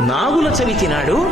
నాగుల చవితినాడు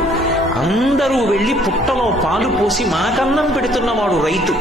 అందరూ వెళ్ళి పుట్టలో పాలు పోసి మాకన్నం పెడుతున్నవాడు రైతు.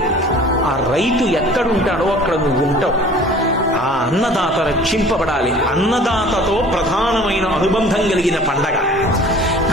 ఆ రైతు ఎక్కడుంటాడో అక్కడ నువ్వు ఉంటావు. ఆ అన్నదాత రక్షింపబడాలి. అన్నదాతతో ప్రధానమైన అనుబంధం కలిగిన పండగ.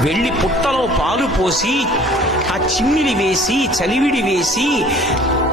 వెళ్ళి పుట్టలో పాలు పోసి ఆ చిమ్మిడి వేసి చలివిడి వేసి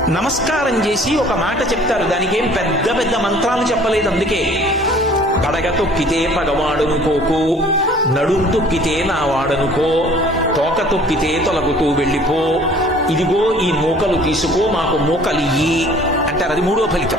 నమస్కారం చేసి ఒక మాట చెప్తారు. దానికేం పెద్ద పెద్ద మంత్రాలు చెప్పలేదు అందుకే. పడగ తొక్కితే పగవాడనుకోకు నడుం తొక్కితే నా వాడనుకో తోక తొక్కితే తొలగుతూ వెళ్ళిపో. ఇదిగో ఈ మూకలు తీసుకో మాకు మూకలియ్యి అంటారు. అది మూడో ఫలితం.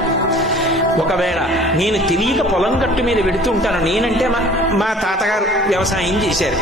ఒకవేళ నేను తెలియక పొలం గట్టు మీద వెడుతుంటాను నేనంటే మా మా తాతగారు వ్యవసాయం చేశారు.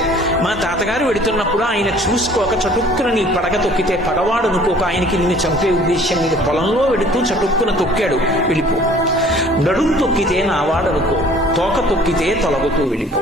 మా తాతగారు వెడుతున్నప్పుడు ఆయన చూసుకోక చటుక్కున నీ పడగ తొక్కితే పగవాడు అనుకోక ఆయనకి నిన్ను చంపే ఉద్దేశం మీద పొలంలో వెడుతూ చటుక్కున తొక్కాడు వెళ్ళిపో. నడుం తొక్కితే నావాడనుకో తోక తొక్కితే తొలగుతూ వెళ్ళిపో.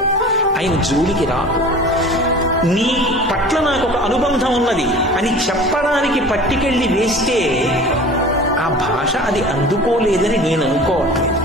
ఆయన జోలికి రా. నీ పట్ల నాకు ఒక అనుబంధం ఉన్నది. అని చెప్పడానికి పట్టికెళ్ళి వేస్తే ఆ భాష అది అందుకోలేదని నేను అనుకోవట్లేదు.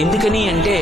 ఎందుకని అంటే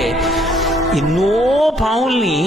ఎన్నో పావుల్ని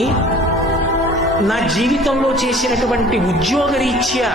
నా జీవితంలో చేసినటువంటి ఉద్యోగరీత్యా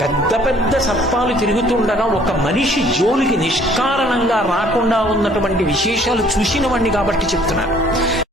పెద్ద పెద్ద సర్పాలు తిరుగుతుండగా ఒక మనిషి జోలికి నిష్కారణంగా రాకుండా ఉన్నటువంటి విశేషాలు చూసిన వాడిని కాబట్టి చెప్తున్నాను.